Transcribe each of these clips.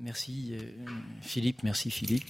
Merci Philippe, merci Philippe.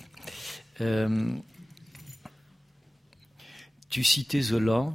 Euh, tu citais Zola.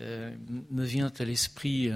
Euh, me vient à l'esprit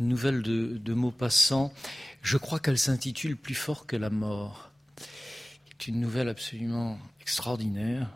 une nouvelle de, de Maupassant. Je crois qu'elle s'intitule Plus fort que la mort. C'est une nouvelle absolument extraordinaire.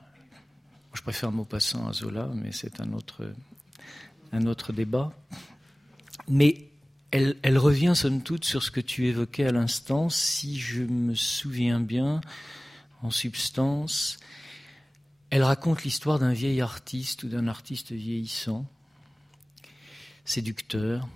Je préfère Maupassant à Zola, mais c'est un autre, un autre débat. Mais elle, revient somme toute sur ce que tu évoquais à l'instant, si je me souviens bien, en substance, elle raconte l'histoire d'un vieil artiste ou d'un artiste vieillissant, séducteur,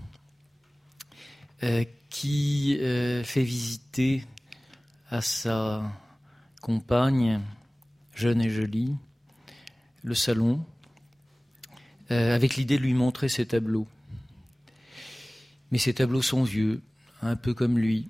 euh, qui euh, fait visiter à sa compagne, jeune et jolie, le salon, euh, avec l'idée de lui montrer ses tableaux. Mais ces tableaux sont vieux, un peu comme lui.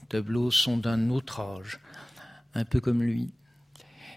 Les tableaux sont d'un autre âge, un peu comme lui.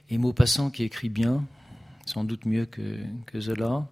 Et Maupassant, qui écrit bien, sans doute mieux que, que Zola,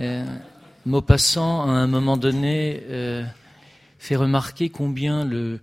euh, Maupassant, à un moment donné, euh, fait remarquer combien le,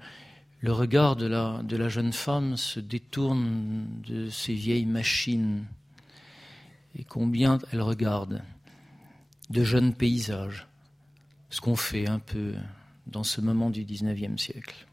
le regard de la, de la jeune femme se détourne de ces vieilles machines et combien elle regarde de jeunes paysages ce qu'on fait un peu dans ce moment du XIXe siècle.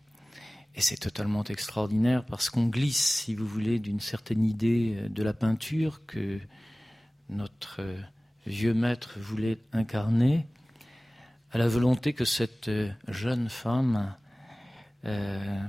Et c'est totalement extraordinaire parce qu'on glisse, si vous voulez, d'une certaine idée euh, de la peinture que notre euh, vieux maître voulait incarner, à la volonté que cette euh, jeune femme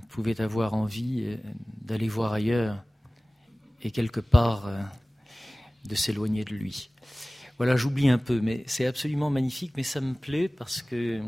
pouvait avoir envie d'aller voir ailleurs et quelque part de s'éloigner de lui. Voilà, j'oublie un peu, mais c'est absolument magnifique, mais ça me plaît parce que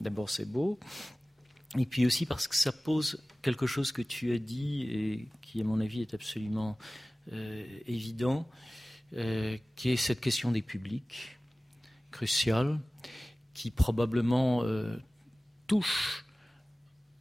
d'abord c'est beau, et puis aussi parce que ça pose quelque chose que tu as dit et qui, à mon avis, est absolument euh, évident, euh, qui est cette question des publics, cruciale, qui probablement euh, touche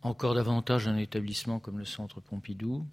encore davantage un établissement comme le Centre Pompidou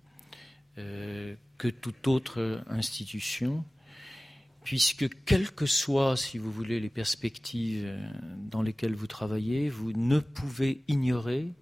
que toute autre institution puisque quelles que soient, si vous voulez, les perspectives euh, dans lesquelles vous travaillez, vous ne pouvez ignorer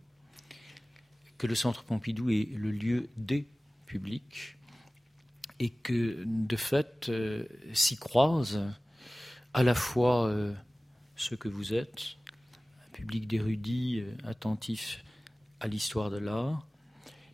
que le Centre Pompidou est le lieu des publics et que, de fait, euh, s'y croisent à la fois euh, ce que vous êtes, un public d'érudits attentifs à l'histoire de l'art,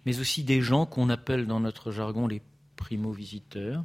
mais aussi des gens qu'on appelle dans notre jargon les primo-visiteurs,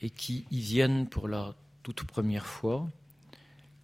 et qui y viennent pour la toute première fois,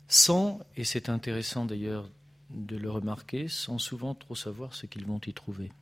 sans, et c'est intéressant d'ailleurs de le remarquer, sans souvent trop savoir ce qu'ils vont y trouver.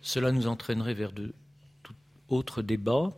Cela nous entraînerait vers de tout autres débats,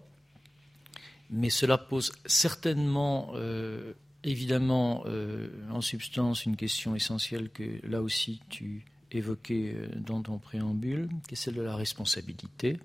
mais cela pose certainement, euh, évidemment, euh, en substance, une question essentielle que là aussi tu évoquais euh, dans ton préambule, qui est celle de la responsabilité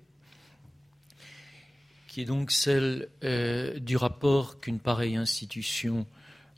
qui est donc celle euh, du rapport qu'une pareille institution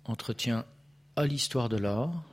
entretient à l'histoire de l'art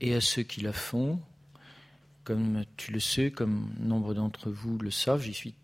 et à ceux qui la font. Comme tu le sais, comme nombre d'entre vous le savent, j'y suis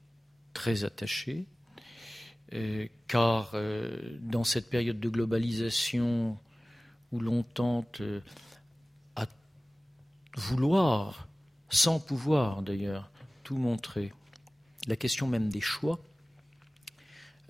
très attaché, euh, car euh, dans cette période de globalisation où l'on tente à vouloir, sans pouvoir d'ailleurs, tout montrer, la question même des choix,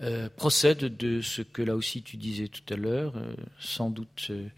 euh, procède de ce que là aussi tu disais tout à l'heure, euh, sans doute euh,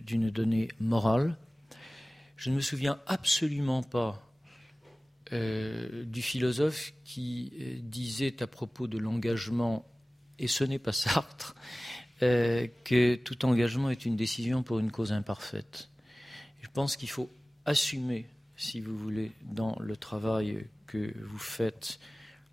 d'une donnée morale. Je ne me souviens absolument pas du philosophe qui disait à propos de l'engagement, et ce n'est pas Sartre, que tout engagement est une décision pour une cause imparfaite. Je pense qu'il faut assumer, si vous voulez, dans le travail que vous faites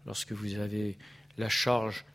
lorsque vous avez la charge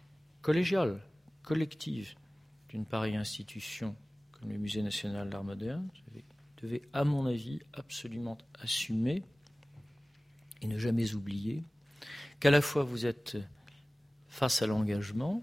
collégiale, collective d'une pareille institution comme le Musée national d'art moderne, devez, à mon avis, absolument assumer et ne jamais oublier qu'à la fois vous êtes face à l'engagement,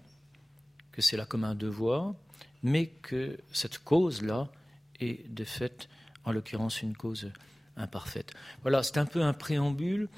que c'est là comme un devoir, mais que cette cause-là est de fait, en l'occurrence, une cause imparfaite. Voilà, c'est un peu un préambule,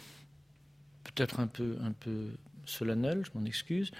peut-être un peu, un peu solennel, je m'en excuse.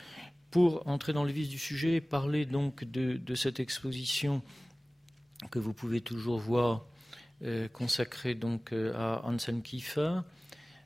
Pour entrer dans le vif du sujet, parler donc de, cette exposition que vous pouvez toujours voir consacrée donc à Anselm Kiefer,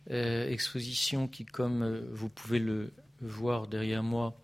exposition qui, comme vous pouvez le voir derrière moi,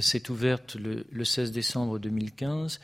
s'est ouverte le, le, 16 décembre 2015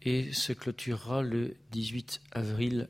et se clôturera le 18 avril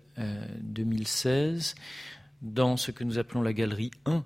2016 dans ce que nous appelons la galerie 1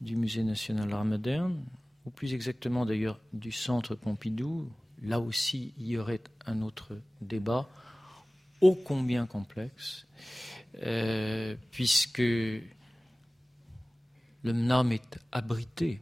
du Musée national d'art moderne, ou plus exactement d'ailleurs du Centre Pompidou. Là aussi, il y aurait un autre débat, ô combien complexe, euh, puisque le MNAM est abrité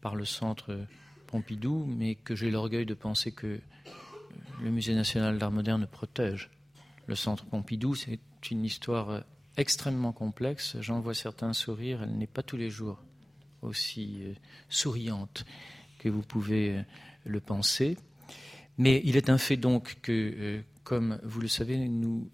par le Centre Pompidou, mais que j'ai l'orgueil de penser que le Musée national d'art moderne protège le Centre Pompidou. C'est une histoire extrêmement complexe. J'en vois certains sourire. Elle n'est pas tous les jours aussi euh, souriante que vous pouvez euh, le penser. Mais il est un fait donc que, euh, comme vous le savez, nous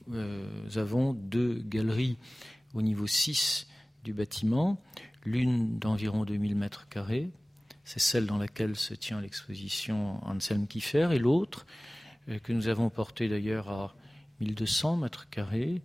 avons deux galeries au niveau 6 du bâtiment, l'une d'environ 2000 mètres carrés, c'est celle dans laquelle se tient l'exposition Anselm Kiefer, et l'autre, que nous avons portée d'ailleurs à 1200 mètres carrés,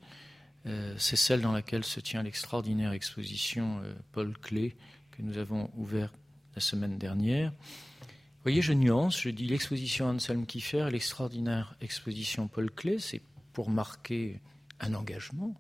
c'est celle dans laquelle se tient l'extraordinaire exposition Paul Klee que nous avons ouvert la semaine dernière. Vous voyez, je nuance, je dis l'exposition Anselm Kiefer l'extraordinaire exposition Paul Klee, c'est pour marquer un engagement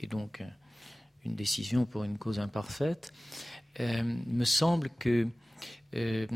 et donc une décision pour une cause imparfaite. Euh, me semble que euh,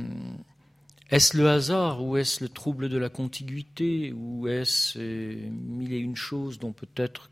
est-ce le hasard ou est-ce le trouble de la contiguïté ou est-ce euh, mille et une choses dont peut-être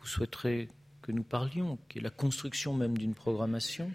vous souhaiterez que nous parlions, qui est la construction même d'une programmation?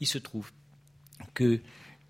Il se trouve que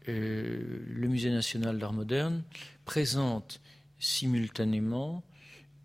euh, le Musée national d'art moderne présente simultanément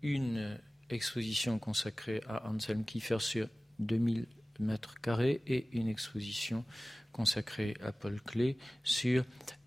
une exposition consacrée à Anselm Kiefer sur 2000 mètres carrés et une exposition consacrée à Paul Klee sur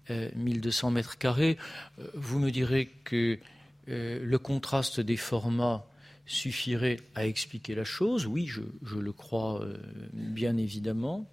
1200 euh, mètres carrés. Euh, vous me direz que le contraste des formats suffirait à expliquer la chose. Oui, je le crois bien évidemment.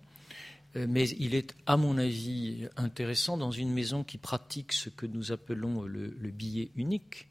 Euh, mais il est, à mon avis, intéressant dans une maison qui pratique ce que nous appelons le, billet unique,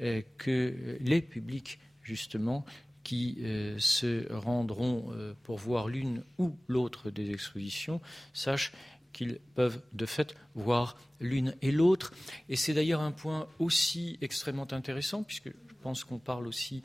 euh, que les publics, justement, qui euh, se rendront pour voir l'une ou l'autre des expositions, sachent qu'ils peuvent de fait voir l'une et l'autre. Et c'est d'ailleurs un point aussi extrêmement intéressant, puisque je pense qu'on parle aussi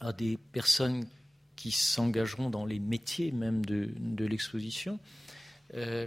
à des personnes qui s'engageront dans les métiers même de, l'exposition. Euh,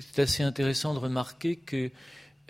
c'est assez intéressant de remarquer que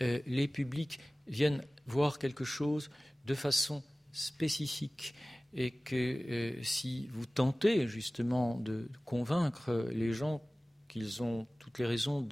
euh, les publics viennent voir quelque chose de façon spécifique et que euh, si vous tentez justement de convaincre les gens qu'ils ont toutes les raisons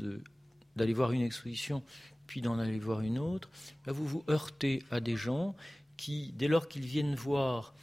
d'aller voir une exposition puis d'en aller voir une autre, ben vous vous heurtez à des gens qui, dès lors qu'ils viennent voir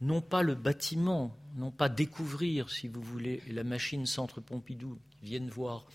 non pas le bâtiment, non pas découvrir, si vous voulez, la machine Centre Pompidou, viennent voir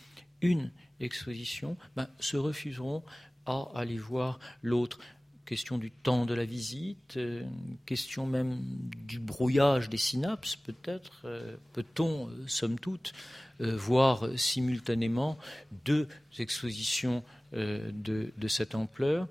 une exposition, ben, se refuseront à aller voir l'autre. Question du temps de la visite, euh, question même du brouillage des synapses, peut-être. Euh, peut-on, euh, somme toute, voir simultanément deux expositions de, cette ampleur.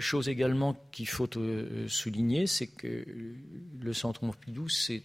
Chose également qu'il faut souligner, c'est que le Centre Pompidou, c'est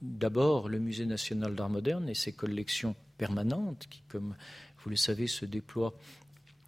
d'abord le Musée national d'art moderne et ses collections permanentes qui, comme vous le savez, se déploient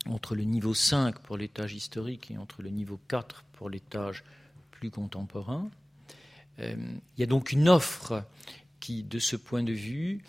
entre le niveau 5 pour l'étage historique et entre le niveau 4 pour l'étage plus contemporain. il y a donc une offre qui, de ce point de vue,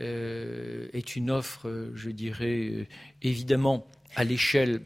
est une offre, je dirais, évidemment à l'échelle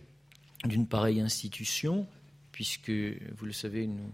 d'une pareille institution, puisque, vous le savez, nous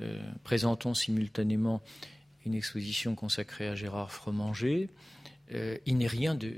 euh, présentons simultanément une exposition consacrée à Gérard Fromanger, euh, il n'est rien de,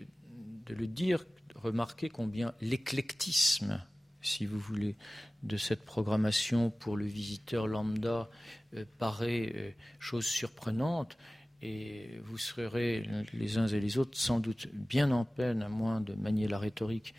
le dire, remarquez combien l'éclectisme, si vous voulez, de cette programmation pour le visiteur lambda euh, paraît chose surprenante. Et vous serez les uns et les autres sans doute bien en peine, à moins de manier la rhétorique,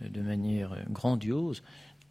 de manière grandiose,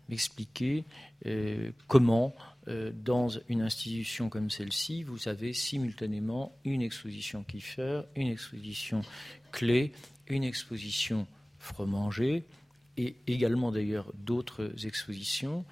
m'expliquer euh, comment, euh, dans une institution comme celle-ci, vous avez simultanément une exposition Kiefer, une exposition clé, une exposition Fromanger, et également d'ailleurs d'autres expositions.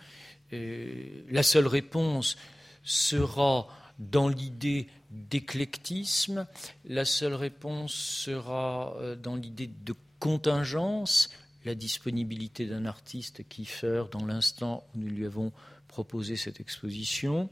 Euh, la seule réponse sera dans l'idée d'éclectisme, la seule réponse sera euh, dans l'idée de contingence, la disponibilité d'un artiste qui fait dans l'instant où nous lui avons proposé cette exposition,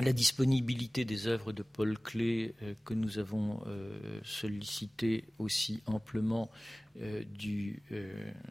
la disponibilité des œuvres de Paul Klee euh, que nous avons euh, sollicité aussi amplement du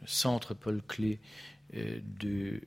centre Paul Klee de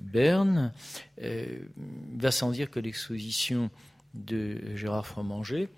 Berne, va sans dire que l'exposition de Gérard Fromanger,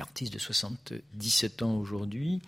artiste de 77 ans aujourd'hui,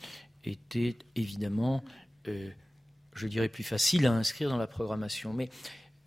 était évidemment, je dirais, plus facile à inscrire dans la programmation. Mais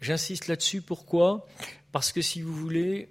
J'insiste là-dessus, pourquoi? Parce que si vous voulez,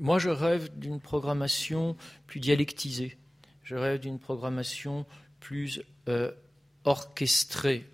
moi je rêve d'une programmation plus dialectisée, je rêve d'une programmation plus euh,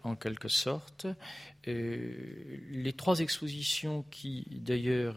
en quelque sorte. Euh, les trois expositions qui d'ailleurs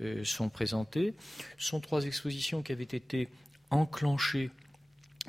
euh, sont présentées sont trois expositions qui avaient été enclenchées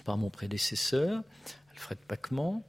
par mon prédécesseur, Alfred Pacman,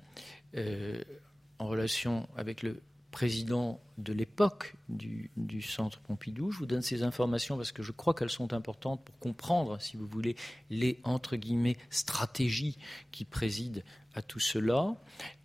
en relation avec le président de l'époque du, Centre Pompidou. Je vous donne ces informations parce que je crois qu'elles sont importantes pour comprendre, si vous voulez, les entre guillemets stratégies qui président à tout cela.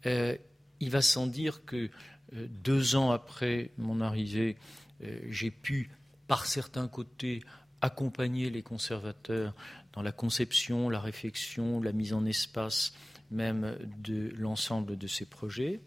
Euh, il va sans dire que euh, deux ans après mon arrivée, euh, j'ai pu, par certains côtés, accompagner les conservateurs dans la conception, la réflexion, la mise en espace même de l'ensemble de ces projets.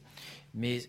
Mais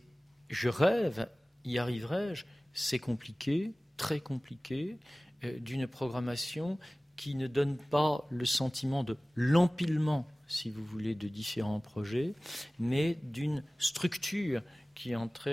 je rêve, y arriverai-je? C'est compliqué, très compliqué, euh, d'une programmation qui ne donne pas le sentiment de l'empilement, si vous voulez, de différents projets, mais d'une structure qui entre,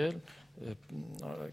euh,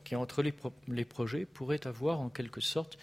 qui entre les, projets pourrait avoir en quelque sorte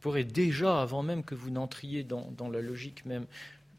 pourrait déjà, avant même que vous n'entriez dans, la logique même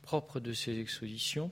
propre de ces expositions,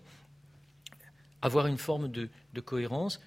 avoir une forme de cohérence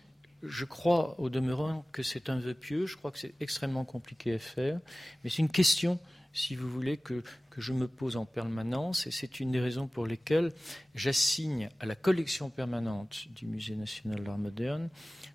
je crois au demeurant que c'est un vœu pieux, je crois que c'est extrêmement compliqué à faire, mais c'est une question, si vous voulez, que, je me pose en permanence, et c'est une des raisons pour lesquelles j'assigne à la collection permanente du Musée national d'art moderne,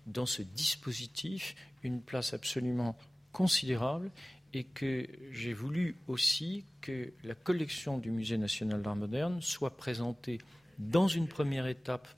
dans ce dispositif, une place absolument considérable, et que j'ai voulu aussi que la collection du Musée national d'art moderne soit présentée dans une première étape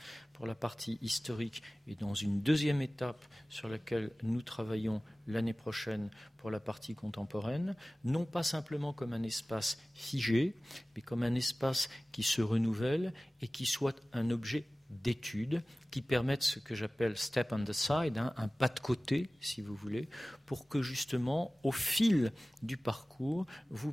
pour la partie historique et dans une deuxième étape sur laquelle nous travaillons l'année prochaine pour la partie contemporaine, non pas simplement comme un espace figé, mais comme un espace qui se renouvelle et qui soit un objet d'étude qui permette ce que j'appelle step on the side, hein, un pas de côté, si vous voulez, pour que justement, au fil du parcours, vous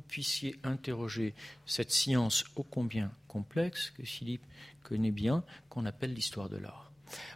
puissiez interroger cette science ô combien complexe que Philippe connaît bien, qu'on appelle l'histoire de l'art.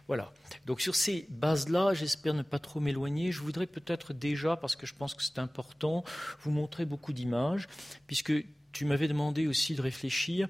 Voilà. Donc sur ces bases-là, j'espère ne pas trop m'éloigner. Je voudrais peut-être déjà, parce que je pense que c'est important, vous montrer beaucoup d'images, puisque tu m'avais demandé aussi de réfléchir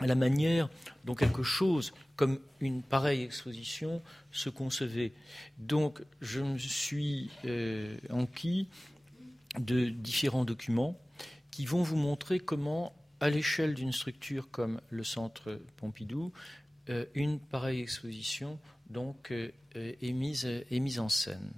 à la manière dont quelque chose comme une pareille exposition se concevait. Donc je me suis euh, enquis de différents documents qui vont vous montrer comment à l'échelle d'une structure comme le Centre Pompidou, euh, une pareille exposition donc euh, est, mise, est mise en scène.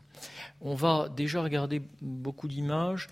On va déjà regarder beaucoup d'images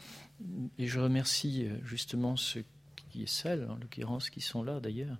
et je remercie justement ceux qui et celles, en l'occurrence, qui sont là d'ailleurs,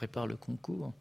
qui préparent le concours,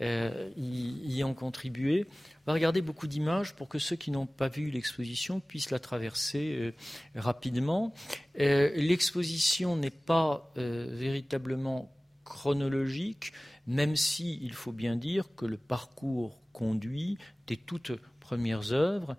hein, y, y, ont contribué. On va regarder beaucoup d'images pour que ceux qui n'ont pas vu l'exposition puissent la traverser euh, rapidement. Euh, l'exposition n'est pas euh, véritablement chronologique, même si il faut bien dire que le parcours conduit des toutes premières œuvres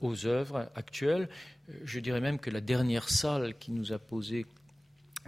aux œuvres actuelles. Je dirais même que la dernière salle qui nous a posé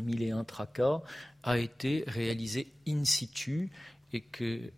mille et un tracas a été réalisée in situ et que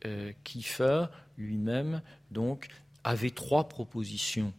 Kiefer lui-même donc avait trois propositions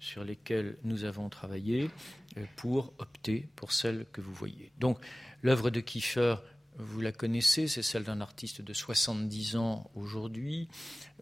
sur lesquelles nous avons travaillé euh, pour opter pour celle que vous voyez. Donc l'œuvre de Kiefer, vous la connaissez, c'est celle d'un artiste de 70 ans aujourd'hui,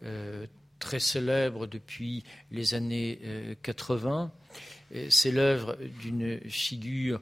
euh, très célèbre depuis les années 80. Euh, c'est l'œuvre d'une figure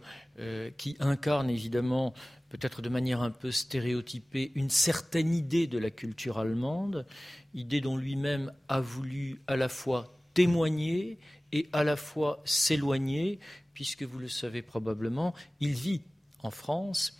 qui incarne évidemment peut-être de manière un peu stéréotypée, une certaine idée de la culture allemande, idée dont lui-même a voulu à la fois témoigner et à la fois s'éloigner, puisque vous le savez probablement, il vit en France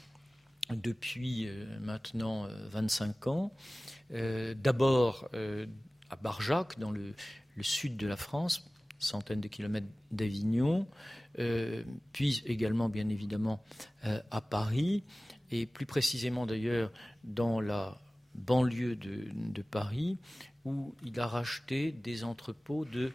depuis maintenant 25 ans, d'abord à Barjac, dans le, sud de la France, centaines de kilomètres d'Avignon, puis également bien évidemment à Paris, et plus précisément d'ailleurs dans la banlieue de, Paris, où il a racheté des entrepôts de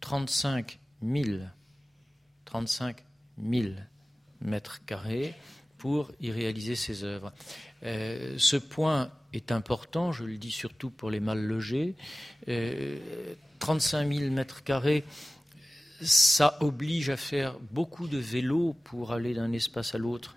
35 000, 35 000 mètres carrés pour y réaliser ses œuvres. Euh, ce point est important, je le dis surtout pour les mal logés. 35 000 mètres carrés, ça oblige à faire beaucoup de vélos pour aller d'un espace à l'autre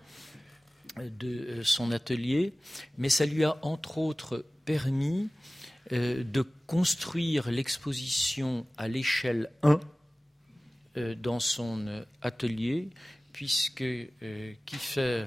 de euh, son atelier, mais ça lui a entre autres permis euh, de construire l'exposition à l'échelle 1 euh, dans son atelier, puisque Kiefer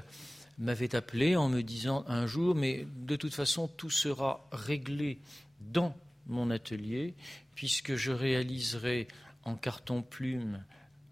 m'avait appelé en me disant un jour, mais de toute façon, tout sera réglé dans mon atelier, puisque je réaliserai en carton plume,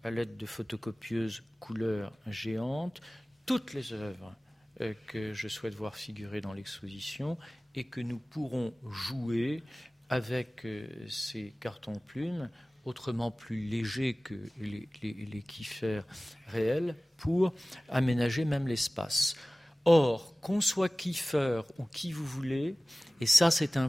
à l'aide de photocopieuses couleur géantes, toutes les œuvres euh, que je souhaite voir figurer dans l'exposition et que nous pourrons jouer avec euh, ces cartons plumes, autrement plus légers que les, kiffers réels, pour aménager même l'espace. Or, qu'on soit kiffer ou qui vous voulez, et ça c'est un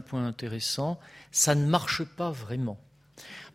point intéressant, ça ne marche pas vraiment.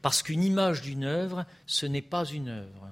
Parce qu'une image d'une œuvre, ce n'est pas une œuvre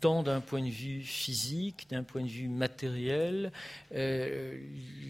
tant d'un point de vue physique, d'un point de vue matériel, euh,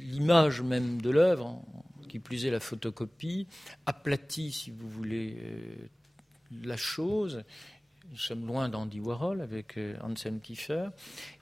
l'image même de l'œuvre, qui plus est la photocopie, aplatit, si vous voulez, euh, la chose. Nous sommes loin d'Andy Warhol avec euh, Anselm Kiefer.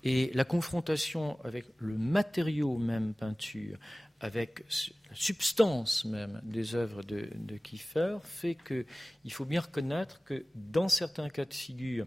Et la confrontation avec le matériau même peinture, avec la substance même des œuvres de, Kiefer, fait qu'il faut bien reconnaître que dans certains cas de figure,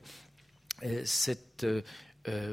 euh, cette euh,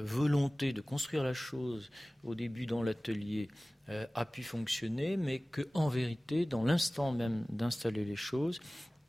volonté de construire la chose au début dans l'atelier a pu fonctionner, mais qu'en vérité, dans l'instant même d'installer les choses,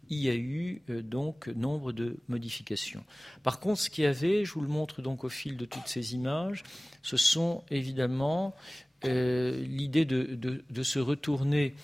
il y a eu donc nombre de modifications. Par contre, ce qu'il y avait, je vous le montre donc au fil de toutes ces images, ce sont évidemment l'idée de, se retourner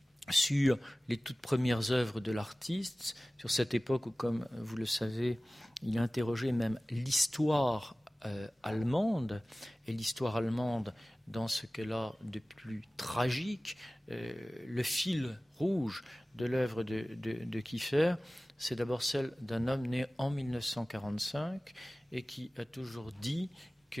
sur les toutes premières œuvres de l'artiste, sur cette époque où, comme vous le savez, il a interrogé même l'histoire euh, allemande, et l'histoire allemande dans ce qu'elle a de plus tragique. Euh, le fil rouge de l'œuvre de, Kiefer, c'est d'abord celle d'un homme né en 1945 et qui a toujours dit que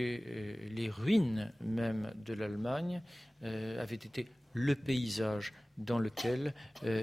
euh, les ruines même de l'Allemagne avaient été le paysage dans lequel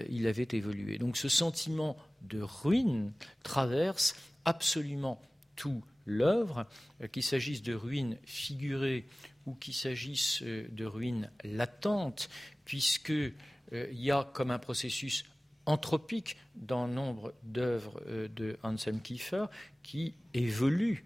il avait évolué. Donc ce sentiment de ruine traverse absolument tout l'œuvre, euh, qu'il s'agisse de ruines figurées ou qu'il s'agisse euh, de ruines latentes, puisqu'il euh, y a comme un processus anthropique dans nombre d'œuvres de Anselm Kiefer qui évolue,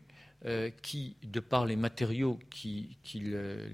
qui, de par les matériaux qui,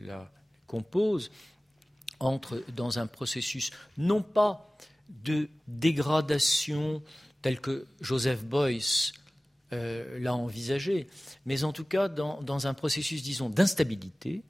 la composent, entre dans un processus non pas de dégradation tel que Joseph Beuys euh, l'a envisagé, mais en tout cas dans, un processus, disons, d'instabilité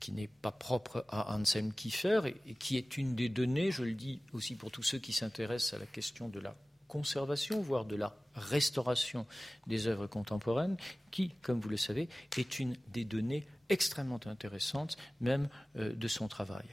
qui n'est pas propre à Anselm Kiefer et, qui est une des données, je le dis aussi pour tous ceux qui s'intéressent à la question de la conservation, voire de la restauration des œuvres contemporaines, qui, comme vous le savez, est une des données extrêmement intéressantes même euh, de son travail.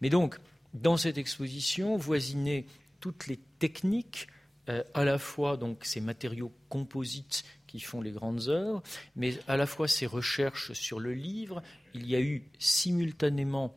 Mais donc, dans cette exposition, voisiner toutes les techniques euh, à la fois donc ces matériaux composites qui font les grandes œuvres, mais à la fois ces recherches sur le livre. Il y a eu simultanément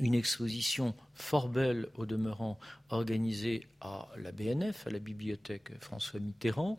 une exposition fort belle au demeurant organisée à la BNF, à la bibliothèque François Mitterrand,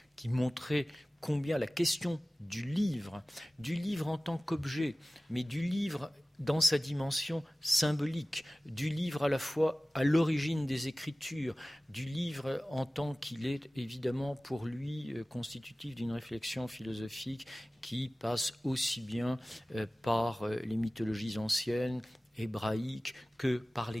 qui montrait combien la question du livre, du livre en tant qu'objet, mais du livre dans sa dimension symbolique, du livre à la fois à l'origine des Écritures, du livre en tant qu'il est évidemment pour lui euh, constitutif d'une réflexion philosophique qui passe aussi bien euh, par euh, les mythologies anciennes hébraïque que par les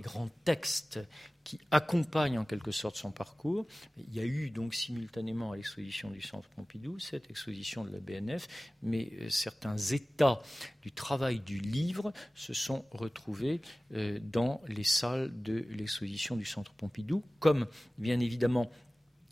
grands textes qui accompagnent en quelque sorte son parcours. Il y a eu donc simultanément à l'exposition du Centre Pompidou cette exposition de la BNF, mais euh, certains états du travail du livre se sont retrouvés euh, dans les salles de l'exposition du Centre Pompidou, comme bien évidemment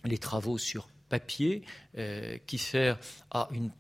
les travaux sur papier euh, qui sert à une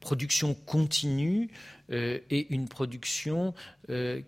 production continue et une production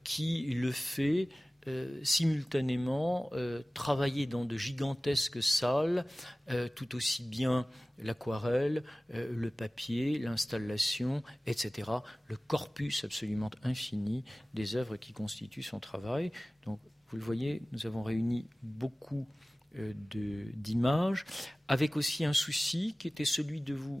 qui le fait euh, simultanément euh, travailler dans de gigantesques salles, euh, tout aussi bien l'aquarelle, le papier, l'installation, etc. Le corpus absolument infini des œuvres qui constituent son travail. Donc, vous le voyez, nous avons réuni beaucoup d'images, avec aussi un souci qui était celui de vous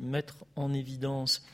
mettre en évidence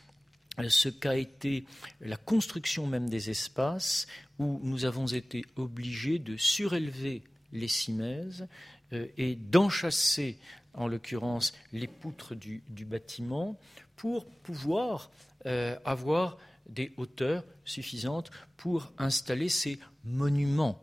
ce qu'a été la construction même des espaces où nous avons été obligés de surélever les cimaises euh, et d'enchasser, en l'occurrence, les poutres du, bâtiment pour pouvoir euh, avoir des hauteurs suffisantes pour installer ces monuments.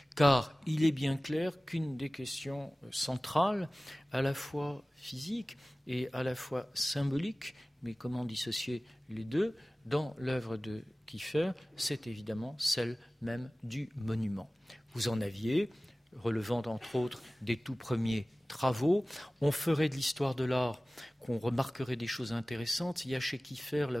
Car il est bien clair qu'une des questions centrales, à la fois physique et à la fois symbolique, mais comment dissocier les deux dans l'œuvre de Kiefer, c'est évidemment celle même du monument. Vous en aviez, relevant entre autres des tout premiers travaux. On ferait de l'histoire de l'art qu'on remarquerait des choses intéressantes. Il y a chez Kiefer la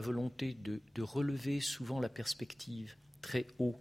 volonté de, de relever souvent la perspective très haut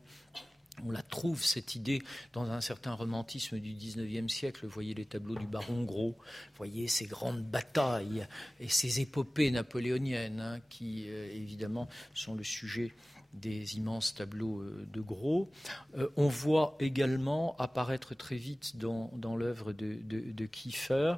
on la trouve, cette idée, dans un certain romantisme du XIXe siècle. Vous voyez les tableaux du baron Gros, vous voyez ces grandes batailles et ces épopées napoléoniennes hein, qui, euh, évidemment, sont le sujet des immenses tableaux euh, de Gros. Euh, on voit également apparaître très vite dans, l'œuvre de, de, Kiefer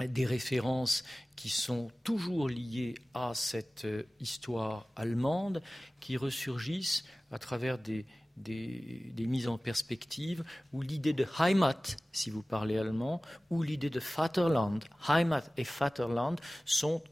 des références qui sont toujours liées à cette histoire allemande, qui ressurgissent à travers des, des, mises en perspective, ou l'idée de Heimat, si vous parlez allemand, ou l'idée de Vaterland. Heimat et Vaterland sont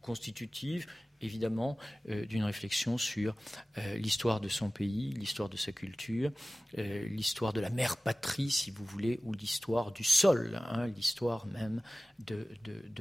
constitutives évidemment euh, d'une réflexion sur euh, l'histoire de son pays, l'histoire de sa culture, euh, l'histoire de la mère patrie, si vous voulez, ou l'histoire du sol, hein, l'histoire même de,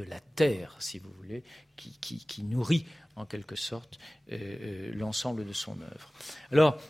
la terre, si vous voulez, qui, qui, qui nourrit en quelque sorte l'ensemble de son œuvre. Alors,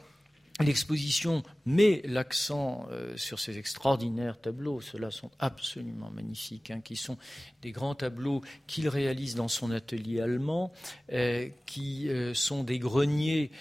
L'exposition met l'accent euh, sur ces extraordinaires tableaux, ceux-là sont absolument magnifiques, hein, qui sont des grands tableaux qu'il réalise dans son atelier allemand, euh, qui euh, sont des greniers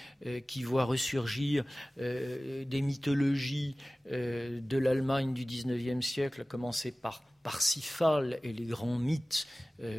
qui voient ressurgir des mythologies de l'Allemagne du XIXe siècle, à commencer par Parsifal et les grands mythes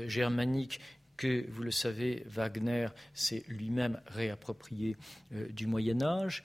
germaniques que, vous le savez, Wagner s'est lui-même réapproprié du Moyen Âge.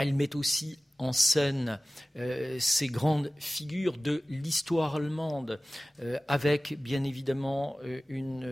Elle met aussi en scène euh, ces grandes figures de l'histoire allemande, euh, avec bien évidemment euh, une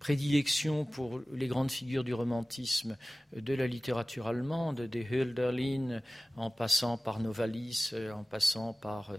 prédilection pour les grandes figures du romantisme de la littérature allemande, des Hölderlin, en passant par Novalis, en passant par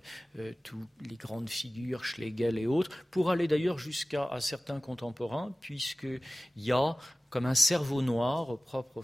toutes les grandes figures, Schlegel et autres, pour aller d'ailleurs jusqu'à certains contemporains, puisqu'il y a comme un cerveau noir, au propre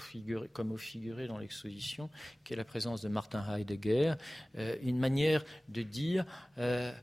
comme au figuré dans l'exposition, qui est la présence de Martin Heidegger, euh, une manière de dire euh,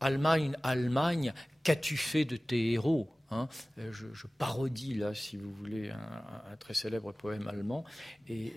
Allemagne, Allemagne, qu'as-tu fait de tes héros hein? Euh, je, parodie là, si vous voulez, un, très célèbre poème allemand, et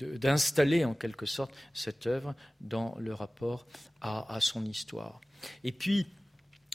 d'installer en quelque sorte cette œuvre dans le rapport à, à son histoire. Et puis,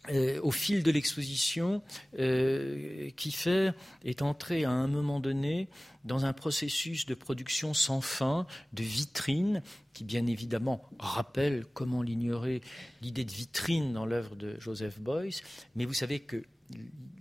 euh, au fil de l'exposition, euh, Kiefer est entré à un moment donné dans un processus de production sans fin, de vitrine, qui bien évidemment rappelle, comment l'ignorer, l'idée de vitrine dans l'œuvre de Joseph Beuys. Mais vous savez que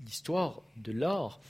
l'histoire de l'art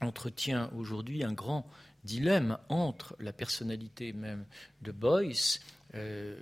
entretient aujourd'hui un grand dilemme entre la personnalité même de Beuys, euh,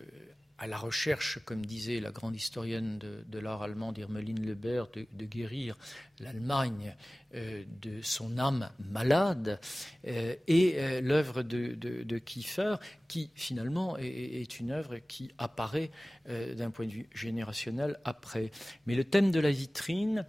à la recherche, comme disait la grande historienne de, l'art allemand Irmeline Lebert, de, guérir l'Allemagne euh, de son âme malade, euh, et euh, l'œuvre de, Kiefer, qui finalement est, une œuvre qui apparaît d'un point de vue générationnel après. Mais le thème de la vitrine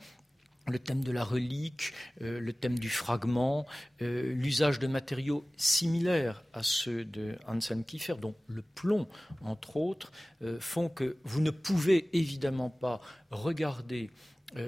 le thème de la relique, euh, le thème du fragment, euh, l'usage de matériaux similaires à ceux de Hansen Kiefer, dont le plomb, entre autres, euh, font que vous ne pouvez évidemment pas regarder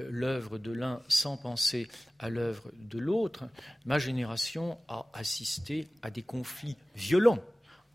l'œuvre de l'un sans penser à l'œuvre de l'autre. Ma génération a assisté à des conflits violents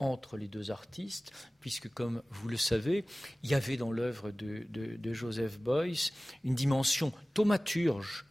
entre les deux artistes, puisque, comme vous le savez, il y avait dans l'œuvre de, Joseph Beuys une dimension thaumaturge,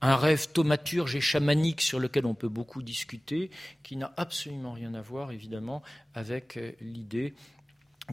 un rêve thaumaturge et chamanique sur lequel on peut beaucoup discuter, qui n'a absolument rien à voir, évidemment, avec euh, l'idée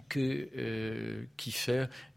que euh,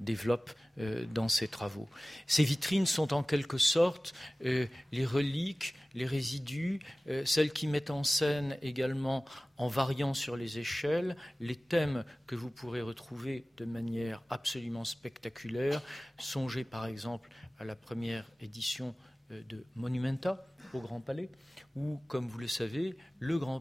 développe euh, dans ses travaux. Ces vitrines sont en quelque sorte euh, les reliques, les résidus, celles qui mettent en scène également, en variant sur les échelles, les thèmes que vous pourrez retrouver de manière absolument spectaculaire. Songez par exemple à la première édition de Monumenta au Grand Palais où, comme vous le savez, le Grand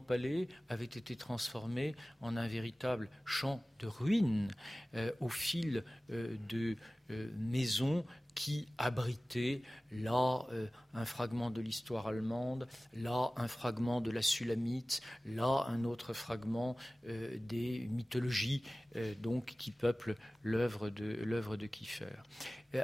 Palais avait été transformé en un véritable champ de ruines euh, au fil euh, de euh, maisons qui abritait là euh, un fragment de l'histoire allemande, là un fragment de la Sulamite, là un autre fragment euh, des mythologies euh, donc qui peuplent l'œuvre de l'œuvre de Kiefer.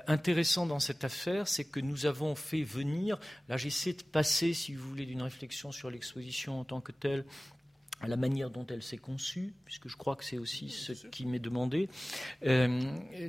intéressant dans cette affaire, c'est que nous avons fait venir, là j'essaie de passer, si vous voulez, d'une réflexion sur l'exposition en tant que telle à la manière dont elle s'est conçue, puisque je crois que c'est aussi ce qui m'est demandé. Euh,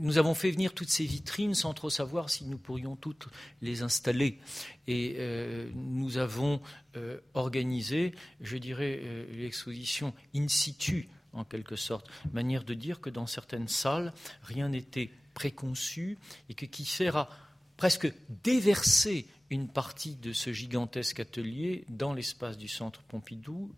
nous avons fait venir toutes ces vitrines sans trop savoir si nous pourrions toutes les installer. Et euh, nous avons euh, organisé, je dirais, l'exposition in situ, en quelque sorte. Manière de dire que dans certaines salles, rien n'était préconçu et que qui sert presque déversé une partie de ce gigantesque atelier dans l'espace du centre Pompidou,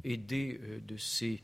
aidé euh, de ces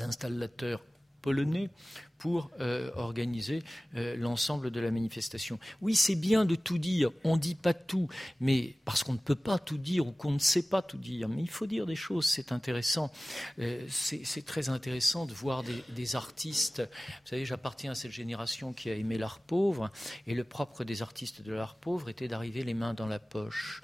installateurs polonais pour euh, organiser euh, l'ensemble de la manifestation. Oui, c'est bien de tout dire, on ne dit pas tout, mais parce qu'on ne peut pas tout dire ou qu'on ne sait pas tout dire, mais il faut dire des choses, c'est intéressant. Euh, c'est très intéressant de voir des, des artistes. Vous savez, j'appartiens à cette génération qui a aimé l'art pauvre, et le propre des artistes de l'art pauvre était d'arriver les mains dans la poche,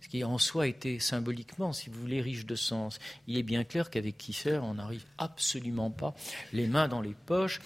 ce qui en soi était symboliquement, si vous voulez, riche de sens. Il est bien clair qu'avec Kiefer, on n'arrive absolument pas les mains dans les poches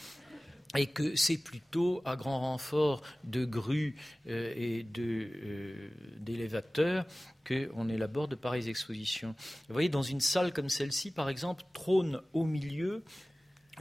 et que c'est plutôt à grand renfort de grues euh, et euh, d'élévateurs qu'on élabore de pareilles expositions. Vous voyez, dans une salle comme celle-ci, par exemple, trône au milieu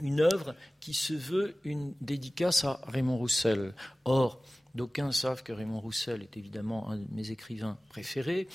une œuvre qui se veut une dédicace à Raymond Roussel. Or, D'aucuns savent que Raymond Roussel est évidemment un de mes écrivains préférés,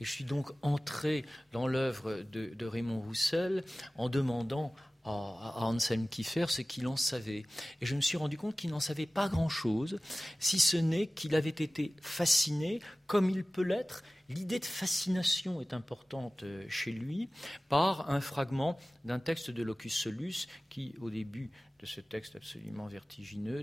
et je suis donc entré dans l'œuvre de, de, Raymond Roussel en demandant à, Anselm Kiefer ce qu'il en savait. Et je me suis rendu compte qu'il n'en savait pas grand-chose, si ce n'est qu'il avait été fasciné, comme il peut l'être. L'idée de fascination est importante euh, chez lui par un fragment d'un texte de Locus Solus qui, au début de ce texte absolument vertigineux,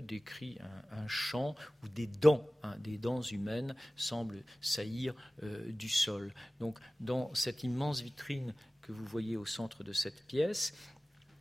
décrit un, chant où des dents, hein, des dents humaines semblent saillir euh, du sol. Donc, dans cette immense vitrine que vous voyez au centre de cette pièce,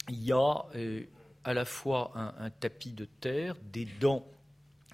il y a euh, à la fois un, tapis de terre, des dents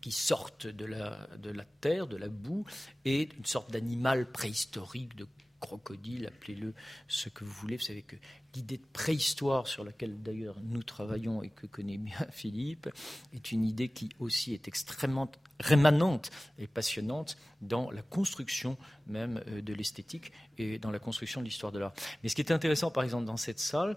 qui sortent de la, de la terre, de la boue, et une sorte d'animal préhistorique, de crocodile, appelez-le ce que vous voulez. Vous savez que l'idée de préhistoire sur laquelle d'ailleurs nous travaillons et que connaît bien Philippe est une idée qui aussi est extrêmement rémanente et passionnante dans la construction même euh, de l'esthétique et dans la construction de l'histoire de l'art. Mais ce qui est intéressant par exemple dans cette salle,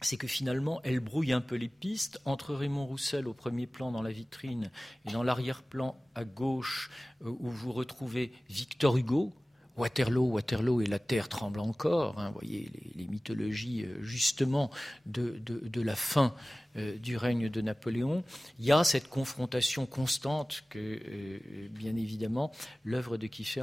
c'est que finalement, elle brouille un peu les pistes entre Raymond Roussel au premier plan dans la vitrine et dans l'arrière-plan à gauche euh, où vous retrouvez Victor Hugo. Waterloo, Waterloo et la terre tremble encore. Hein, vous voyez les, mythologies euh, justement de, la fin euh, du règne de Napoléon. Il y a cette confrontation constante que, bien évidemment, l'œuvre de Kiefer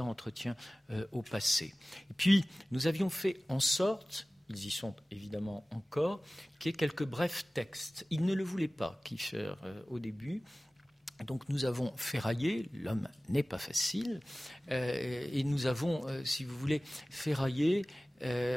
entretient au passé. Et puis, nous avions fait en sorte ils y sont évidemment encore, qui est quelques brefs textes. Il ne le voulait pas, Kiefer, euh, au début. Donc nous avons ferraillé, l'homme n'est pas facile, euh, et nous avons, euh, si vous voulez, ferraillé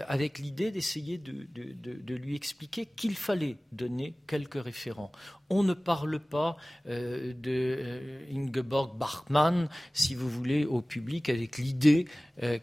avec l'idée d'essayer de, lui expliquer qu'il fallait donner quelques référents. On ne parle pas euh, de euh, Ingeborg Bachmann, si vous voulez, au public avec l'idée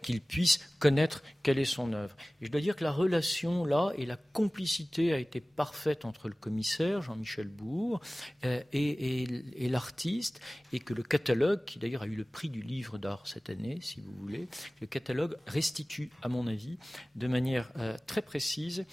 qu'il puisse connaître quelle est son œuvre. Et je dois dire que la relation là et la complicité a été parfaite entre le commissaire Jean-Michel Bourg et, l'artiste, et que le catalogue, qui d'ailleurs a eu le prix du livre d'art cette année, si vous voulez, le catalogue restitue, à mon avis, de manière euh, très précise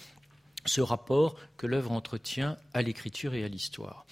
ce rapport que l'œuvre entretient à l'écriture et à l'histoire.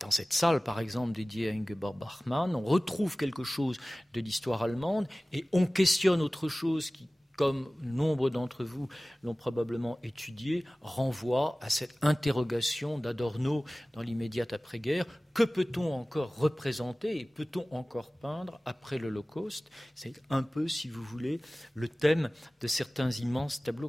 Dans cette salle, par exemple, dédiée à Ingeborg Bachmann, on retrouve quelque chose de l'histoire allemande et on questionne autre chose qui, comme nombre d'entre vous l'ont probablement étudié, renvoie à cette interrogation d'Adorno dans l'immédiate après-guerre. Que peut-on encore représenter et peut-on encore peindre après l'Holocauste? C'est un peu, si vous voulez, le thème de certains immenses tableaux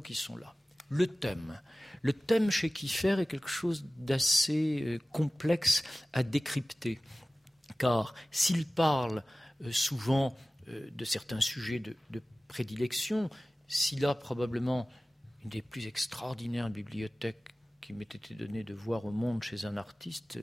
qui sont là. Le thème. Le thème chez Kiefer est quelque chose d'assez euh, complexe à décrypter, car s'il parle euh, souvent euh, de certains sujets de, prédilection, s'il a probablement une des plus extraordinaires bibliothèques qui m'ait été donné de voir au monde chez un artiste,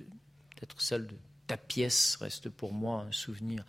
peut-être celle de ta pièce reste pour moi un souvenir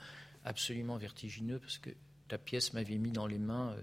absolument vertigineux parce que ta pièce m'avait mis dans les mains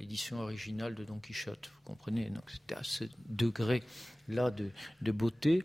l'édition originale de Don Quichotte. Vous comprenez Donc c'était à ce degré-là de, beauté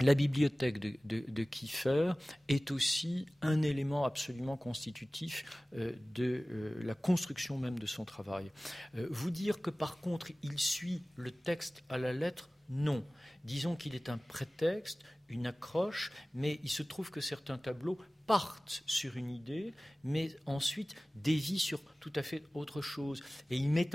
la bibliothèque de, Kiefer est aussi un élément absolument constitutif euh, de euh, la construction même de son travail. Euh, vous dire que par contre il suit le texte à la lettre, non. Disons qu'il est un prétexte, une accroche, mais il se trouve que certains tableaux partent sur une idée, mais ensuite dévient sur tout à fait autre chose. Et il m'est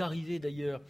arrivé d'ailleurs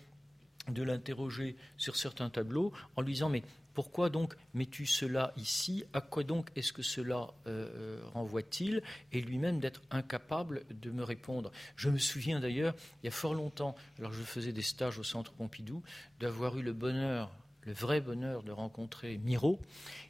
de l'interroger sur certains tableaux en lui disant mais pourquoi donc mets-tu cela ici? À quoi donc est-ce que cela euh, euh, renvoie-t-il? Et lui-même d'être incapable de me répondre. Je me souviens d'ailleurs, il y a fort longtemps, alors je faisais des stages au Centre Pompidou, d'avoir eu le bonheur, le vrai bonheur de rencontrer Miro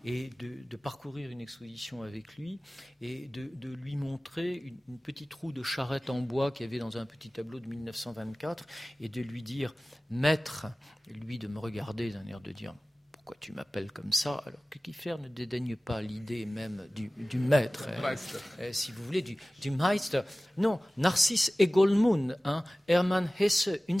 et de, parcourir une exposition avec lui et de, lui montrer une, petite roue de charrette en bois qu'il y avait dans un petit tableau de 1924 et de lui dire, maître, lui de me regarder d'un air de dire pourquoi tu m'appelles comme ça Alors que Kiefer ne dédaigne pas l'idée même du, maître, hein. euh, si vous voulez, du, du, Meister. Non, Narcisse et Goldmund, hein, Hermann Hesse, une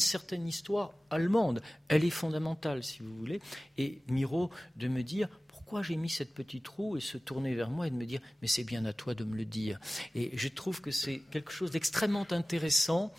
certaine histoire allemande, elle est fondamentale, si vous voulez. Et Miro de me dire, pourquoi j'ai mis cette petite roue et se tourner vers moi et de me dire mais c'est bien à toi de me le dire. Et je trouve que c'est quelque chose d'extrêmement intéressant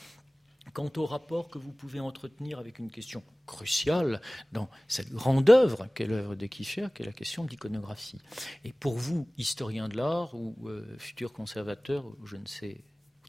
quant au rapport que vous pouvez entretenir avec une question cruciale dans cette grande œuvre qu'est l'œuvre de Kiefer, qui est la question de l'iconographie. Et pour vous, historien de l'art ou euh, futur conservateur, je ne sais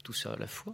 tout ça à la fois,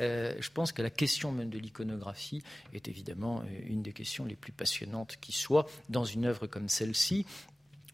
euh, je pense que la question même de l'iconographie est évidemment euh, une des questions les plus passionnantes qui soit dans une œuvre comme celle-ci,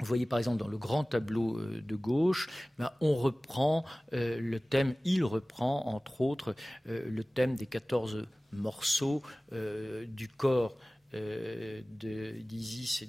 vous voyez par exemple dans le grand tableau de gauche, ben, on reprend le thème, il reprend entre autres le thème des 14 morceaux du corps d'Isis,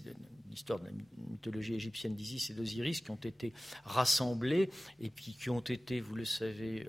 l'histoire de la mythologie égyptienne d'Isis et d'Osiris, qui ont été rassemblés et puis qui ont été, vous le savez,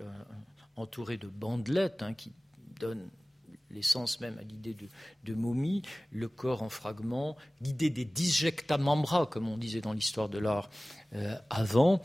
entourés de bandelettes hein, qui donnent l'essence même à l'idée de, momie, le corps en fragments, l'idée des disjecta membra, comme on disait dans l'histoire de l'art euh, avant,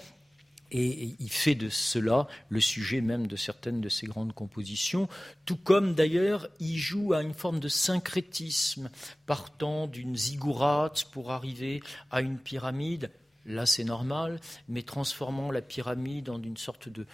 et, il fait de cela le sujet même de certaines de ses grandes compositions, tout comme d'ailleurs il joue à une forme de syncrétisme, partant d'une ziggourate pour arriver à une pyramide, là c'est normal, mais transformant la pyramide en une sorte de,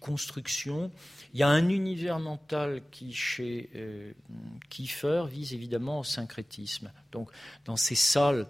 construction. Il y a un univers mental qui, chez euh, Kiefer, vise évidemment au syncrétisme. Donc, dans ces salles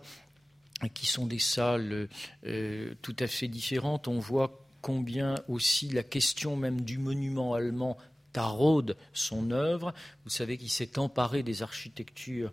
qui sont des salles euh, tout à fait différentes, on voit combien aussi la question même du monument allemand taraude son œuvre. Vous savez qu'il s'est emparé des architectures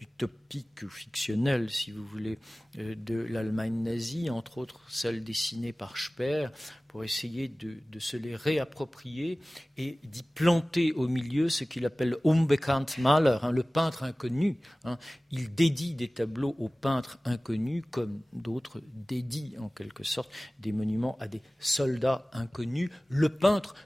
utopiques ou fictionnelles, si vous voulez, de l'Allemagne nazie, entre autres celles dessinées par Speer, pour essayer de, se les réapproprier et d'y planter au milieu ce qu'il appelle Unbekannt Maler, hein, le peintre inconnu. Hein. Il dédie des tableaux aux peintres inconnus, comme d'autres dédient en quelque sorte des monuments à des soldats inconnus. Le peintre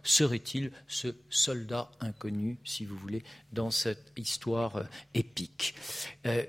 serait-il ce soldat inconnu, si vous voulez, dans cette histoire euh, épique euh,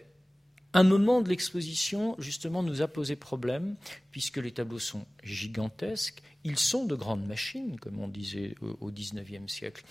un moment de l'exposition, justement, nous a posé problème, puisque les tableaux sont gigantesques, ils sont de grandes machines, comme on disait au XIXe siècle.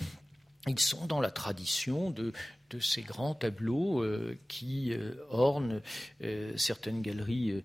Ils sont dans la tradition de, ces grands tableaux euh, qui euh, ornent euh, certaines galeries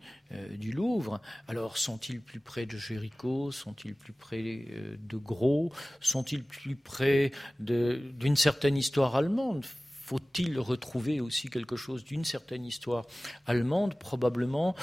du Louvre. Alors, sont-ils plus près de Géricault Sont-ils plus près de Gros? Sont-ils plus près d'une certaine histoire allemande? Faut-il retrouver aussi quelque chose d'une certaine histoire allemande? Probablement.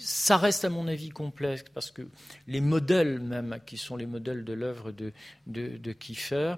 Ça reste à mon avis complexe parce que les modèles même, qui sont les modèles de l'œuvre de, de, Kiefer,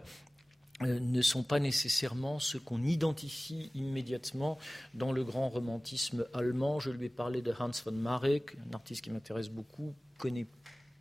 ne sont pas nécessairement ceux qu'on identifie immédiatement dans le grand romantisme allemand. Je lui ai parlé de Hans von Marek, un artiste qui m'intéresse beaucoup, connaît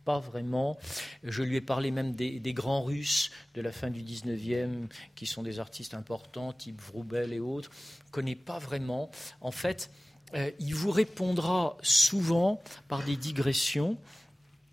pas vraiment. Je lui ai parlé même des, grands Russes de la fin du 19e, qui sont des artistes importants, type Vroubel et autres. connaît pas vraiment. En fait, euh, il vous répondra souvent par des digressions.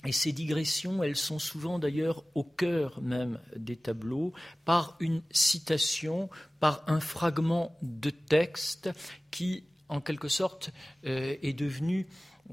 Et ces digressions, elles sont souvent d'ailleurs au cœur même des tableaux, par une citation, par un fragment de texte qui, en quelque sorte, euh, est devenu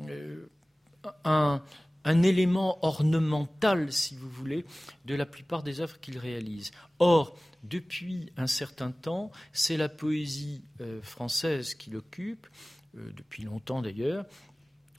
euh, un, élément ornemental, si vous voulez, de la plupart des œuvres qu'il réalise. Or, depuis un certain temps, c'est la poésie euh, française qui l'occupe, depuis longtemps d'ailleurs,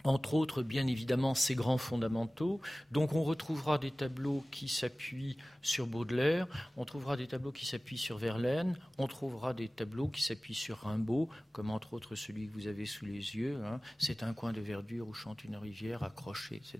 entre autres, bien évidemment, ces grands fondamentaux. Donc on retrouvera des tableaux qui s'appuient sur Baudelaire, on trouvera des tableaux qui s'appuient sur Verlaine, on trouvera des tableaux qui s'appuient sur Rimbaud, comme entre autres celui que vous avez sous les yeux, hein. C'est un coin de verdure où chante une rivière accrochée, etc.,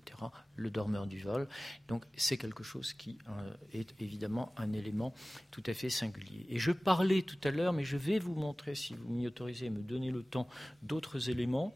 le dormeur du vol. Donc c'est quelque chose qui euh, est évidemment un élément tout à fait singulier. Et je parlais tout à l'heure, mais je vais vous montrer, si vous m'y autorisez, me donner le temps, d'autres éléments.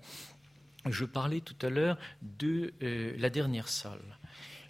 Je parlais tout à l'heure de euh, la dernière salle.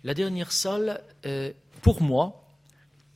La dernière salle, euh, pour moi,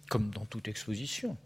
comme dans toute exposition,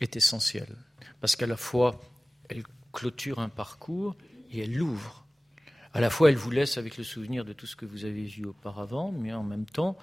est essentielle. Parce qu'à la fois, elle clôture un parcours et elle l'ouvre. À la fois, elle vous laisse avec le souvenir de tout ce que vous avez vu auparavant, mais en même temps,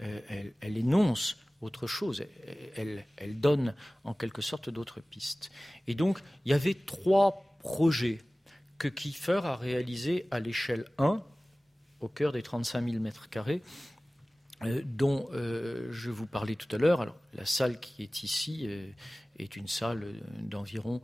euh, elle, énonce autre chose. Elle, elle donne en quelque sorte d'autres pistes. Et donc, il y avait trois projets que Kiefer a réalisé à l'échelle 1, au cœur des 35 000 mètres carrés, euh, dont euh, je vous parlais tout à l'heure. Alors, la salle qui est ici euh, est une salle d'environ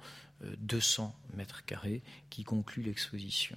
200 mètres carrés qui conclut l'exposition.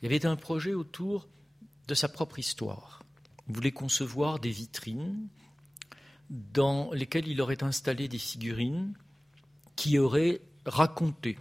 Il y avait un projet autour de sa propre histoire. Il voulait concevoir des vitrines dans lesquelles il aurait installé des figurines qui auraient raconté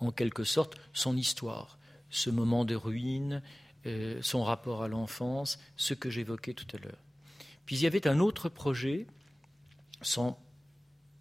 en quelque sorte son histoire, ce moment de ruine, euh, son rapport à l'enfance, ce que j'évoquais tout à l'heure. Puis il y avait un autre projet, sans,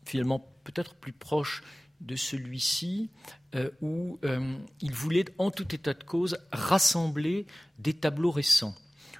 finalement peut-être plus proche de celui-ci, euh, où euh, il voulait, en tout état de cause, rassembler des tableaux récents,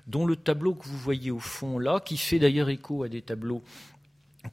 dont le tableau que vous voyez au fond là, qui fait d'ailleurs écho à des tableaux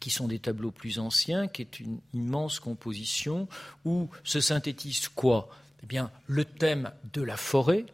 qui sont des tableaux plus anciens, qui est une immense composition où se synthétise quoi? Eh bien, le thème de la forêt,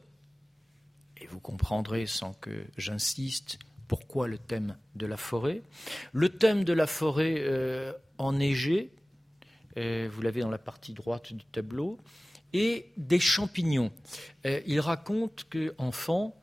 et vous comprendrez sans que j'insiste pourquoi le thème de la forêt, le thème de la forêt euh, enneigée, euh, vous l'avez dans la partie droite du tableau, et des champignons. Euh, il raconte qu'enfant,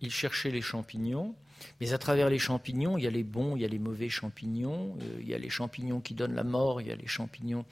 il cherchait les champignons, mais à travers les champignons, il y a les bons, il y a les mauvais champignons, euh, il y a les champignons qui donnent la mort, il y a les champignons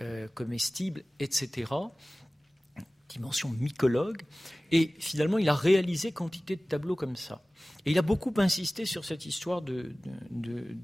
euh, comestibles, etc. Dimension mycologue. Et finalement, il a réalisé quantité de tableaux comme ça. Et il a beaucoup insisté sur cette histoire de,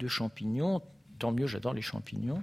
champignons. Tant mieux, j'adore les champignons.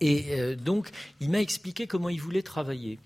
Et euh, donc, il m'a expliqué comment il voulait travailler.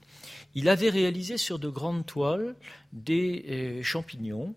Il avait réalisé sur de grandes toiles des champignons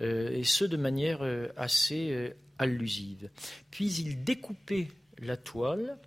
euh, et ce de manière euh, assez euh, allusive. Puis il découpait la toile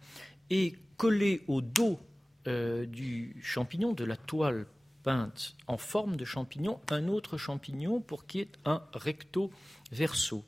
et collait au dos euh, du champignon, de la toile peinte en forme de champignon, un autre champignon pour qu'il y ait un recto verso.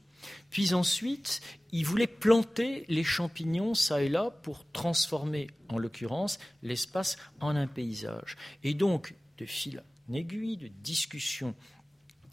Puis ensuite, il voulait planter les champignons ça et là pour transformer, en l'occurrence, l'espace en un paysage. Et donc, de fil en aiguille, de discussion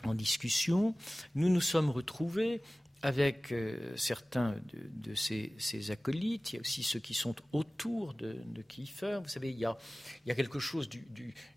en discussion, nous nous sommes retrouvés avec euh, certains de, ces, acolytes, il y a aussi ceux qui sont autour de, Kiefer. Vous savez, il y a, quelque chose,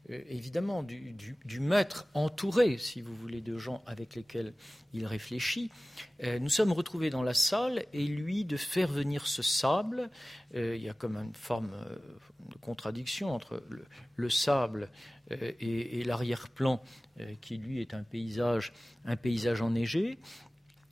euh, évidemment, du, maître entouré, si vous voulez, de gens avec lesquels il réfléchit. Euh, nous sommes retrouvés dans la salle et lui de faire venir ce sable. il y a comme une forme de contradiction entre le, sable et, l'arrière-plan qui, lui, est un paysage enneigé.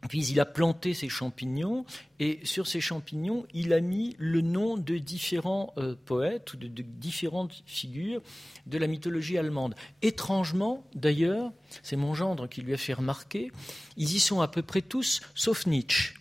Puis il a planté ces champignons et sur ces champignons, il a mis le nom de différents euh, poètes ou de, différentes figures de la mythologie allemande. Étrangement, d'ailleurs, c'est mon gendre qui lui a fait remarquer, ils y sont à peu près tous, sauf Nietzsche.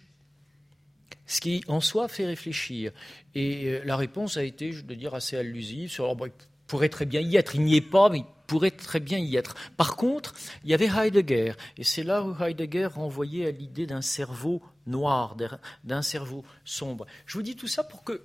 Ce qui en soi fait réfléchir. Et euh, la réponse a été, je dois dire, assez allusive sur oh, il pourrait très bien y être. Il n'y est pas, mais pourrait très bien y être. Par contre, il y avait Heidegger, et c'est là où Heidegger renvoyait à l'idée d'un cerveau noir, d'un cerveau sombre. Je vous dis tout ça pour que,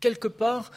quelque part,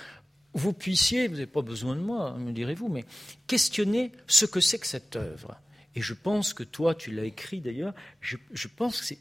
vous puissiez, vous n'avez pas besoin de moi, me direz-vous, mais questionner ce que c'est que cette œuvre. Et je pense que toi, tu l'as écrit d'ailleurs, je, je pense que c'est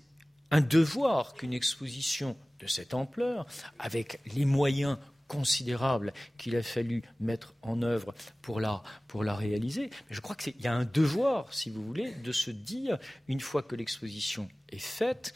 un devoir qu'une exposition de cette ampleur, avec les moyens considérable qu'il a fallu mettre en œuvre pour la, pour la réaliser. Mais je crois qu'il y a un devoir, si vous voulez, de se dire, une fois que l'exposition est faite,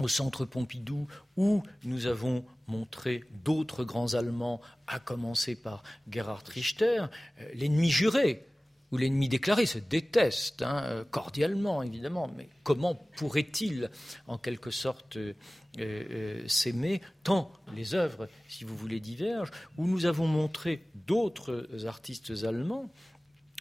au centre Pompidou, où nous avons montré d'autres grands Allemands, à commencer par Gerhard Richter, euh, l'ennemi juré où l'ennemi déclaré se déteste, hein, euh, cordialement évidemment, mais comment pourrait-il en quelque sorte euh, euh, s'aimer tant les œuvres, si vous voulez, divergent, où nous avons montré d'autres artistes allemands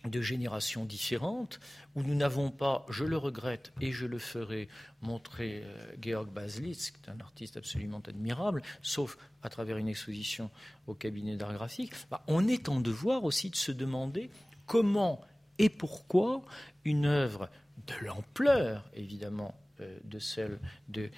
de générations différentes, où nous n'avons pas, je le regrette et je le ferai, montré Georg Baslitz, qui est un artiste absolument admirable, sauf à travers une exposition au cabinet d'art graphique, bah, on est en devoir aussi de se demander comment et pourquoi une œuvre de l'ampleur, évidemment, euh, de celle de,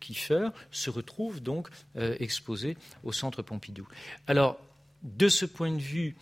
Kiefer se retrouve donc euh, exposée au Centre Pompidou. Alors, de ce point de vue,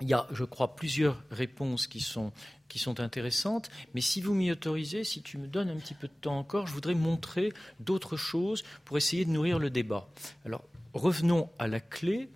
il y a, je crois, plusieurs réponses qui sont, qui sont intéressantes, mais si vous m'y autorisez, si tu me donnes un petit peu de temps encore, je voudrais montrer d'autres choses pour essayer de nourrir le débat. Alors, revenons à la clé.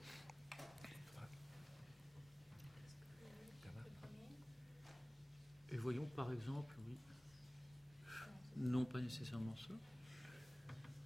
Voyons par exemple, oui, non pas nécessairement ça.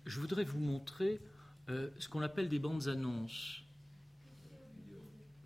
Je voudrais vous montrer euh, ce qu'on appelle des bandes annonces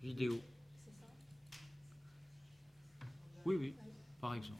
vidéo. Oui, oui, par exemple.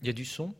Il y a du son?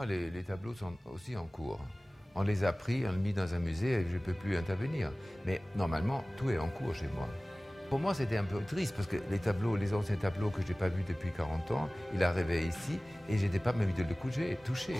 Les, tableaux sont aussi en cours. On les a pris, on les mis dans un musée et je ne peux plus intervenir. Mais normalement, tout est en cours chez moi. Pour moi, c'était un peu triste parce que les tableaux, les anciens tableaux que je n'ai pas vus depuis 40 ans, il arrivait ici et je n'étais pas même de le coucher, toucher.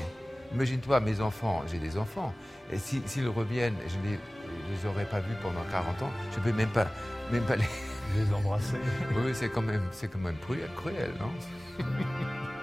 Imagine-toi, mes enfants, j'ai des enfants, et s'ils reviennent, je ne les, aurais pas vus pendant 40 ans, je ne peux même pas, même pas les... les embrasser. oui, c'est quand même, quand même cruel, non?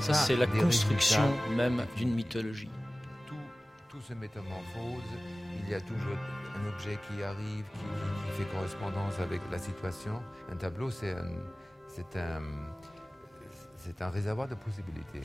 Ça, c'est la construction même d'une mythologie. Tout, tout, se métamorphose. Il y a toujours un objet qui arrive, qui, fait correspondance avec la situation. Un tableau, c'est un, c'est un, c'est un réservoir de possibilités.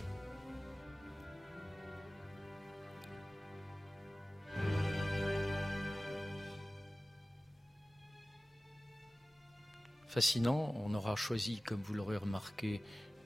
Fascinant, on aura choisi, comme vous l'aurez remarqué,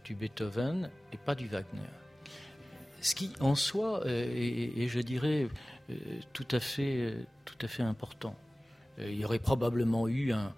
du Beethoven et pas du Wagner. Ce qui en soi est, je dirais, euh, tout à fait, tout à fait important. il y aurait probablement eu un,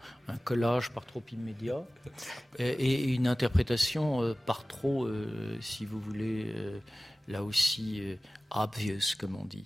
collage par trop immédiat et, une interprétation par trop, si vous voulez, là aussi obvious, comme on dit.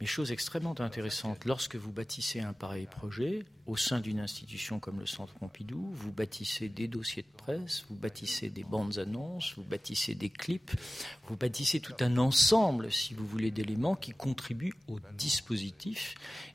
Mais chose extrêmement intéressante, lorsque vous bâtissez un pareil projet, au sein d'une institution comme le Centre Pompidou, vous bâtissez des dossiers de presse, vous bâtissez des bandes annonces, vous bâtissez des clips, vous bâtissez tout un ensemble, si vous voulez, d'éléments qui contribuent au dispositif.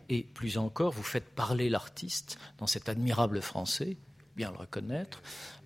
Et plus encore, vous faites parler l'artiste dans cet admirable français, bien le reconnaître,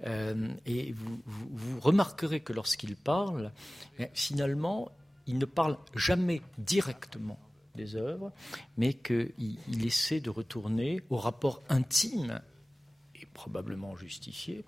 euh, et vous, remarquerez que lorsqu'il parle, eh, finalement, il ne parle jamais directement des œuvres, mais qu'il essaie de retourner au rapport intime et probablement justifié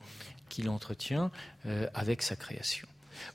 qu'il entretient euh, avec sa création.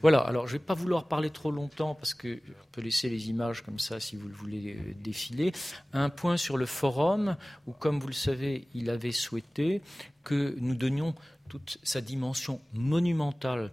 Voilà, alors je ne vais pas vouloir parler trop longtemps parce que je peux laisser les images comme ça si vous le voulez euh, défiler. Un point sur le forum où, comme vous le savez, il avait souhaité que nous donnions toute sa dimension monumentale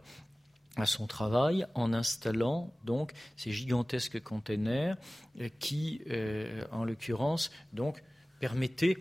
à son travail en installant donc ces gigantesques containers euh, qui, euh, en l'occurrence, donc permettaient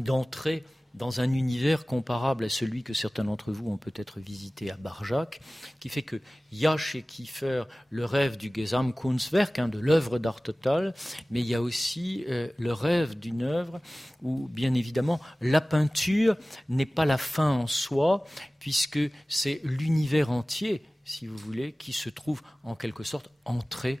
d'entrer dans un univers comparable à celui que certains d'entre vous ont peut-être visité à Barjac, qui fait qu'il y a chez Kiefer le rêve du Gesamtkunstwerk, hein, de l'œuvre d'art totale, mais il y a aussi euh, le rêve d'une œuvre où, bien évidemment, la peinture n'est pas la fin en soi, puisque c'est l'univers entier si vous voulez, qui se trouve en quelque sorte entré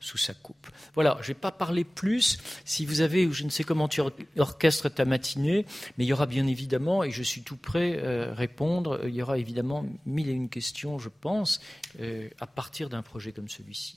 sous sa coupe. Voilà, je ne vais pas parler plus. Si vous avez, ou je ne sais comment tu orchestres ta matinée, mais il y aura bien évidemment, et je suis tout prêt à euh, répondre, il y aura évidemment mille et une questions, je pense, euh, à partir d'un projet comme celui-ci.